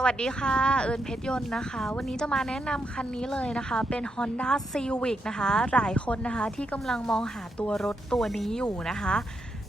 สวัสดีค่ะ เอิญเพชรยนต์นะคะ วันนี้จะมาแนะนำคันนี้เลยนะคะ เป็น Honda Civic นะคะ หลายคนนะคะที่กำลังมองหาตัวรถตัวนี้อยู่นะคะ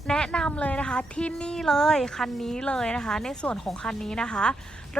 แนะนำเลยนะคะที่นี่เลยคันนี้เลยนะคะ ในส่วนของคันนี้นะคะ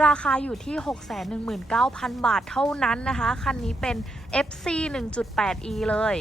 ราคาอยู่ที่ 619,000 บาทเท่านั้นนะคะ คันนี้เป็น FC 1.8e เลย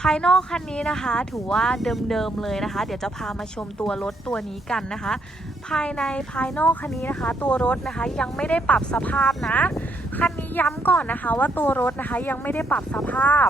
ภายนอกคันนี้นะคะ ถือว่าเดิมๆเลยนะคะ เดี๋ยวจะพามาชมตัวรถตัวนี้กันนะคะ ภายในภายนอกคันนี้นะคะ ตัวรถนะคะยังไม่ได้ปรับสภาพนะคันนี้ย้ำก่อนนะคะ ว่าตัวรถนะคะยังไม่ได้ปรับสภาพ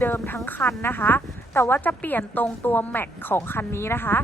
เดิมๆทั้งคันนะคะ แต่ว่าจะเปลี่ยนตรงตัวแม็กของคันนี้นะคะ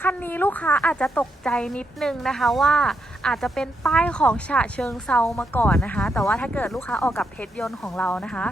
คันนี้ลูกค้าอาจจะตกใจนิดนึงนะคะว่าอาจจะเป็นป้ายของฉะเชิงเซามาก่อนนะคะ แต่ว่าถ้าเกิดลูกค้าออกกับเพชรยนต์ของเรานะคะ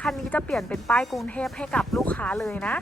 คันนี้จะเปลี่ยนเป็นป้ายกรุงเทพให้กับลูกค้าเลยนะ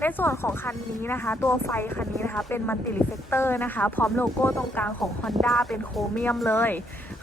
ในส่วนของคันนี้นะคะ ตัวไฟคันนี้นะคะ เป็นมัลติรีเฟกเตอร์นะคะ พร้อมโลโก้ตรงกลางของ Honda เป็นโครเมียมเลย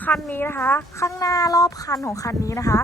คันนี้นะคะ ข้างหน้ารอบคันของคันนี้นะคะ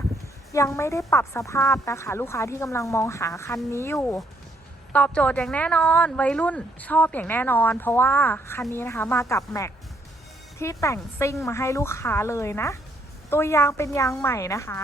ยังไม่ได้ปรับสภาพนะคะ ลูกค้าที่กำลังมองหาคันนี้อยู่ตอบโจทย์อย่างแน่นอนวัยรุ่นชอบอย่างแน่นอน เพราะว่าคันนี้นะคะมากับแม็กที่แต่งซิ่งมาให้ลูกค้าเลยนะ ตัวยางเป็นยางใหม่นะคะ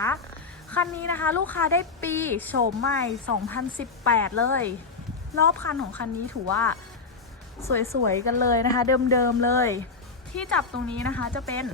คันนี้นะคะลูกค้าได้ปีโฉมใหม่ 2018 เลย รอบคันของคันนี้ถือว่าสวยๆกันเลยนะคะ เดิมๆเลย ที่จับตรงนี้นะคะจะเป็น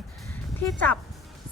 ที่จับ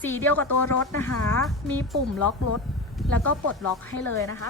สีเดียวกับตัวรถนะคะ มีปุ่มล็อกรถ แล้วก็ปลดล็อกให้เลยนะคะ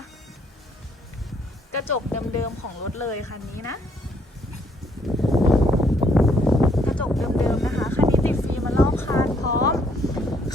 กระจกเดิมๆของรถเลยคันนี้นะ กระจกเดิมๆนะคะ คันนี้ติดฟิล์มมารอบคันพร้อม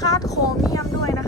คาดโครเมียมด้วยนะ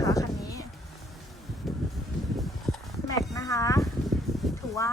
คะ ว่า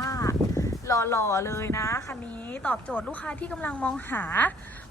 หล่อๆเลยนะ คันนี้ตอบโจทย์ลูกค้าที่กำลังมองหา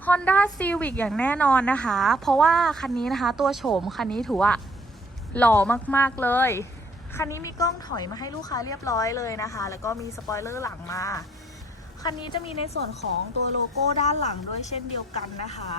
Honda Civic อย่างแน่นอนนะคะ เพราะว่าคันนี้นะคะ ตัวโฉมคันนี้ถือว่าหล่อมากๆเลย คันนี้มีกล้องถอยมาให้ลูกค้าเรียบร้อยเลยนะคะ แล้วก็มีสปอยเลอร์หลังมา คันนี้จะมีในส่วนของตัวโลโก้ด้านหลังด้วยเช่นเดียวกันนะคะ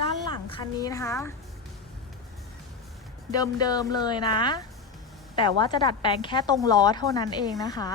ด้านหลังคันนี้นะคะ เดิมๆเลยนะ แต่ว่าจะดัดแปลงแค่ตรงล้อเท่านั้นเองนะคะ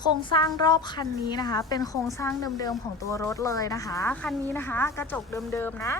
โครงสร้างรอบคันนี้นะคะ เป็นโครงสร้างเดิมๆของตัวรถเลยนะคะ คันนี้นะคะ กระจกเดิมๆนะ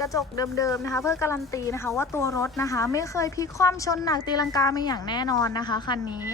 กระจกเดิมๆนะคะ เพื่อการันตีนะคะว่าตัวรถนะคะ ไม่เคยพลิกคว่ำชนหนักตีลังกาไม่อย่างแน่นอนนะคะคันนี้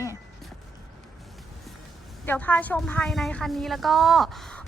เดี๋ยวพาชมภายในคันนี้แล้วก็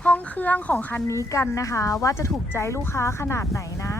ห้องเครื่องของคันนี้กันนะคะ ว่าจะถูกใจลูกค้าขนาดไหนนะ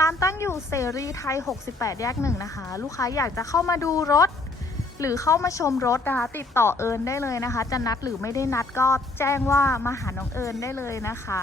ร้านตั้งอยู่เสรีไทย 68 แยกหนึ่งนะคะ ลูกค้าอยากจะเข้ามาดูรถ หรือเข้ามาชมรถนะคะ ติดต่อเอิญได้เลยนะคะ จะนัดหรือไม่ได้นัดก็แจ้งว่ามาหาน้องเอิญได้เลยนะคะ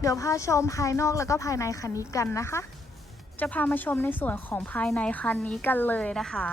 เดี๋ยวพาชมภายนอกแล้วก็ภายในคันนี้กันนะคะ จะพามาชมในส่วนของภายในคันนี้กันเลยนะคะ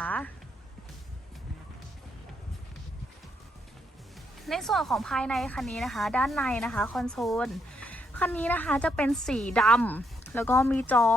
ในส่วนของภายในคันนี้นะคะ ด้านในนะคะคอนโซลคันนี้นะคะจะเป็นสีดำ แล้วก็มีจอ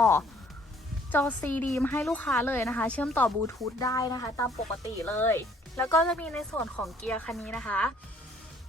จอ CD มาให้ลูกค้าเลยนะคะ เชื่อมต่อบลูทูธได้นะคะ ตามปกติเลย แล้วก็จะมีในส่วนของเกียร์คันนี้นะคะ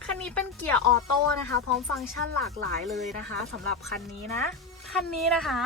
คันนี้เป็นเกียร์ออโต้นะคะ พร้อมฟังก์ชันหลากหลายเลยนะคะสำหรับคันนี้นะ คันนี้นะคะ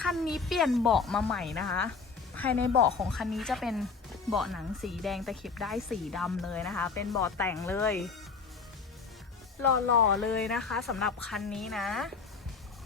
คันนี้เปลี่ยนเบาะมาใหม่นะคะ ภายในเบาะของคันนี้จะเป็นเบาะหนังสีแดงตะเข็บได้สีดำเลยนะคะ เป็นเบาะแต่งเลยหล่อๆเลยนะคะสำหรับคันนี้นะ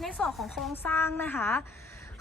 ในส่วนของโครงสร้างนะคะ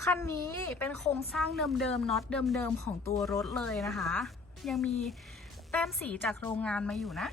คันนี้เป็นโครงสร้างเดิมๆน็อตเดิมๆของตัวรถเลยนะคะ ยังมีแต้มสีจากโรงงานมาอยู่นะ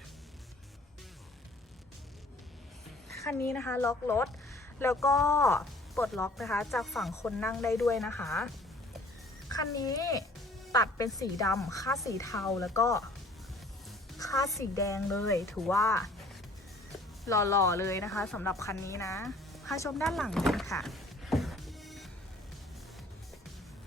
คันนี้นะคะล็อกรถ แล้วก็ปลดล็อกนะคะ จากฝั่งคนนั่งได้ด้วยนะคะ คันนี้ตัดเป็นสีดำค่าสีเทาแล้วก็ค่าสีแดงเลย ถือว่าหล่อๆเลยนะคะสำหรับคันนี้นะ พาชมด้านหลังกันค่ะ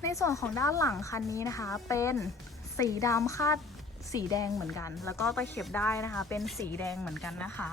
ในส่วนของด้านหลังคันนี้นะคะ เป็นสีดำคาดสีแดงเหมือนกัน แล้วก็ตะเข็บได้นะคะ เป็นสีแดงเหมือนกันนะคะ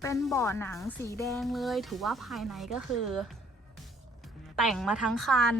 เป็นเบาะหนังสีแดงเลย ถือว่าภายในก็คือ แต่งมาทั้งคัน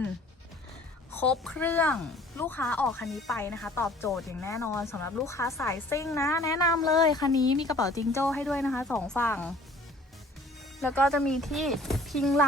ครบเครื่องลูกค้าออกคันนี้ไปนะคะ ตอบโจทย์อย่างแน่นอนสำหรับลูกค้าสายซิ่งนะ แนะนำเลยคันนี้มีกระเป๋าจิงโจ้ให้ด้วยนะคะสองฝั่ง แล้วก็จะมีที่พิงไหล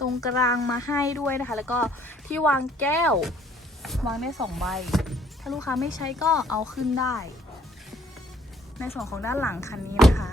ตรงกลางมาให้ด้วยนะคะ แล้วก็ที่วางแก้ว วางได้สองใบ ถ้าลูกค้าไม่ใช้ก็เอาขึ้นได้ ในส่วนของด้านหลังคันนี้นะคะ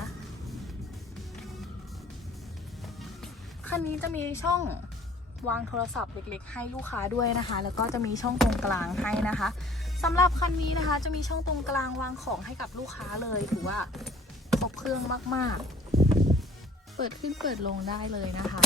คันนี้จะมีช่องวางโทรศัพท์เล็ก ๆ ให้ลูกค้าด้วยนะคะ แล้วก็จะมีช่องตรงกลางให้นะคะสำหรับคันนี้นะคะ จะมีช่องตรงกลางวางของให้กับลูกค้าเลยถือว่าครบเครื่องมากๆ เปิดขึ้นเปิดลงได้เลยนะคะ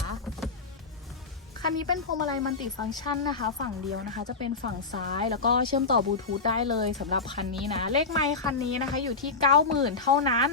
คันนี้เป็นพวงมาลัยมัลติฟังก์ชันนะคะ ฝั่งเดียวนะคะ จะเป็นฝั่งซ้ายแล้วก็เชื่อมต่อบลูทูธได้เลยสำหรับคันนี้นะ เลขไมค์คันนี้นะคะอยู่ที่ 90,000 เท่านั้น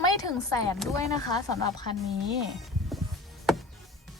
ไม่ถึงแสนด้วยนะคะสำหรับคันนี้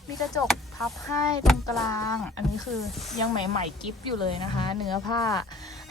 มีกระจกพับให้ตรงกลาง อันนี้คือยังใหม่ๆกิฟอยู่เลยนะคะ เนื้อผ้า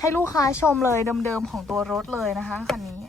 ให้ลูกค้าชมเลยเดิมๆของตัวรถเลยนะคะคันนี้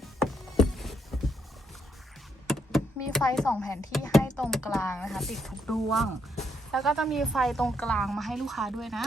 มีไฟสองแผ่นที่ให้ตรงกลางนะคะ ติดทุกดวง แล้วก็จะมีไฟตรงกลางมาให้ลูกค้าด้วยนะ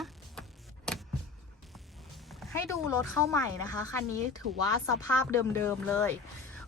ให้ดูรถเข้าใหม่นะคะ คันนี้ถือว่าสภาพเดิมๆเลย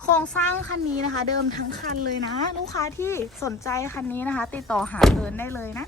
โครงสร้างคันนี้นะคะ เดิมทั้งคันเลยนะ ลูกค้าที่สนใจคันนี้นะคะ ติดต่อหาเอิญได้เลยนะ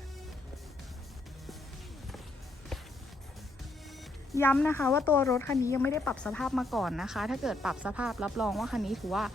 ย้ำนะคะว่าตัวรถคันนี้ยังไม่ได้ปรับสภาพมาก่อนนะคะ ถ้าเกิดปรับสภาพรับรองว่าคันนี้ถือว่า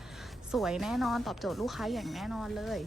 สวยแน่นอนตอบโจทย์ลูกค้าอย่างแน่นอนเลย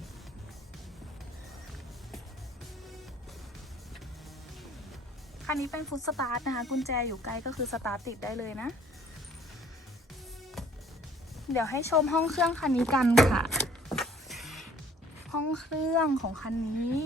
คันนี้เป็นฟุตสตาร์ทนะคะ กุญแจอยู่ใกล้ก็คือสตาร์ทติดได้เลยนะ เดี๋ยวให้ชมห้องเครื่องคันนี้กันค่ะ ห้องเครื่องของคันนี้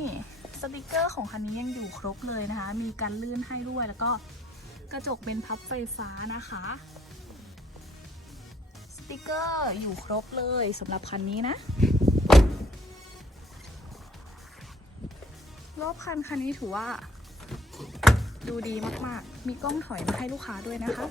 สติกเกอร์ของคันนี้ยังอยู่ครบเลยนะคะ มีการลื่นให้ด้วยแล้วก็กระจกเป็นพับไฟฟ้านะคะ ติกเกอร์อยู่ครบเลยสำหรับคันนี้นะ รอบคันคันนี้ถือว่า ดูดีมากๆ มีกล้องถอยมาให้ลูกค้าด้วยนะคะ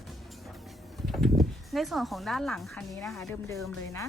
ในส่วนของด้านหลังคันนี้นะคะ เดิมๆเลยนะ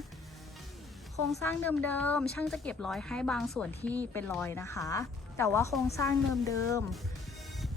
โครงสร้างเดิมๆช่างจะเก็บรอยให้บางส่วนที่เป็นรอยนะคะ แต่ว่าโครงสร้างเดิมๆ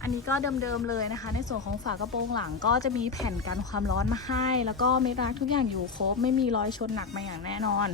อันนี้ก็เดิมๆเลยนะคะ ในส่วนของฝากระโปรงหลังก็จะมีแผ่นกันความร้อนมาให้ แล้วก็เม็ดรักทุกอย่างอยู่ครบ ไม่มีรอยชนหนักมาอย่างแน่นอน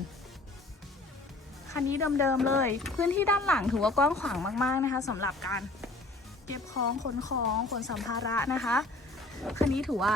คันนี้เดิมๆเลย พื้นที่ด้านหลังถือว่ากว้างขวางมากๆนะคะสำหรับการเก็บของขนของขนสัมภาระนะคะคันนี้ถือว่า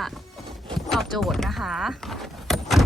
ตอบโจทย์นะคะ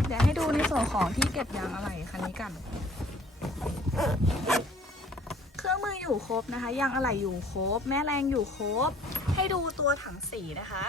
เดี๋ยวให้ดูในส่วนของที่เก็บยางอะไหล่คันนี้กัน อยู่ครบนะคะ ยางอะไหล่อยู่ครบ แม่แรงอยู่ครบ ให้ดูตัวถังสีนะคะ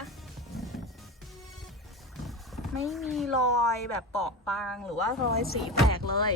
ไม่มีรอยแบบเปราะบางหรือว่ารอยสีแตกเลย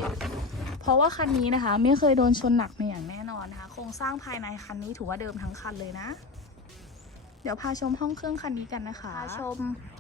เพราะว่าคันนี้นะคะ ไม่เคยโดนชนหนักมาอย่างแน่นอนนะคะ โครงสร้างภายในคันนี้ถือว่าเดิมทั้งคันเลยนะ เดี๋ยวพาชมห้องเครื่องคันนี้กันนะคะ พาชม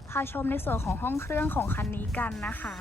พาชมในส่วนของห้องเครื่องของคันนี้กันนะคะ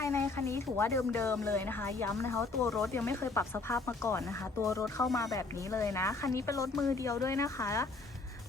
ายในคันนี้ถือว่าเดิมๆเลยนะคะ ย้ำนะคะว่าตัวรถยังไม่เคยปรับสภาพมาก่อนนะคะ ตัวรถเข้ามาแบบนี้เลยนะ คันนี้เป็นรถมือเดียวด้วยนะคะ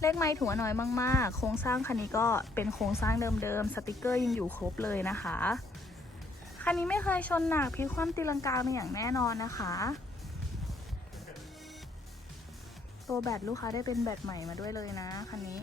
เลขไม้ถือว่าน้อยมากๆ โครงสร้างคันนี้ก็เป็นโครงสร้างเดิมๆ สติกเกอร์ยังอยู่ครบเลยนะคะ คันนี้ไม่เคยชนหนักพิคว่ำตีลังกามาอย่างแน่นอนนะคะ ตัวแบตลูกค้าได้เป็นแบตใหม่มาด้วยเลยนะคันนี้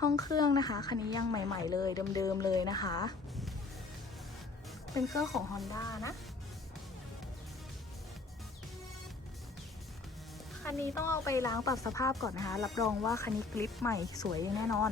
ห้องเครื่องนะคะคันนี้ยังใหม่ ๆ เลยเดิมๆเลยนะคะ เป็นเครื่องของ Honda นะคันนี้ต้องเอาไปล้างปรับสภาพก่อนนะคะ รับรองว่าคันนี้กลิปใหม่สวยแน่นอน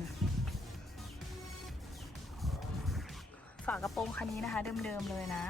ฝากระโปรงคันนี้นะคะ เดิมๆเลยนะ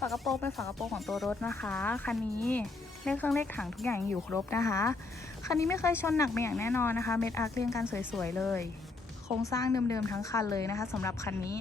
ฝากระโปรงเป็นฝากระโปรงของตัวรถนะคะคันนี้เลขเครื่องเลขถังทุกอย่างอยู่ครบนะคะ คันนี้ไม่เคยชนหนักมาอย่างแน่นอนนะคะ เม็ดอาร์คเรียงกันสวยๆเลย โครงสร้างเดิมๆทั้งคันเลยนะคะสำหรับคันนี้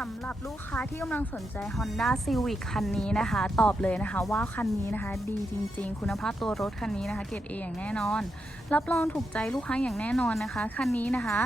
สำหรับลูกค้าที่กำลังสนใจ Honda Civic คันนี้นะคะ ตอบเลยนะคะว่าคันนี้นะคะดีจริง ๆ คุณภาพตัวรถคันนี้นะคะ เกรดเออย่างแน่นอน รับรองถูกใจลูกค้าอย่างแน่นอนนะคะ คันนี้นะคะ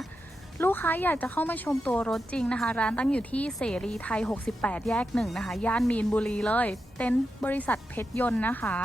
ลูกค้าอยากจะเข้ามาชมตัวรถจริงนะคะ ร้านตั้งอยู่ที่เสรีไทย 68 แยกหนึ่งนะคะ ย่านมีนบุรีเลย เต็นท์บริษัทเพชรยนต์นะคะ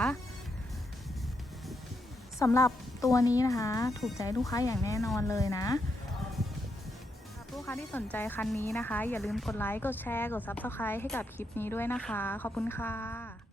สำหรับตัวนี้นะคะ ถูกใจลูกค้าอย่างแน่นอนเลยนะ ลูกค้าที่สนใจคันนี้นะคะ อย่าลืมกดไลค์ กดแชร์ กด Subscribe ให้กับคลิปนี้ด้วยนะคะ ขอบคุณค่ะ